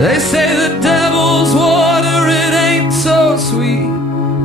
They say the devil's water, it ain't so sweet.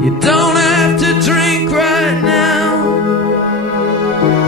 You don't have to drink right now,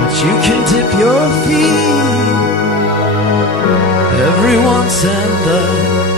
but you can dip your feet every once and a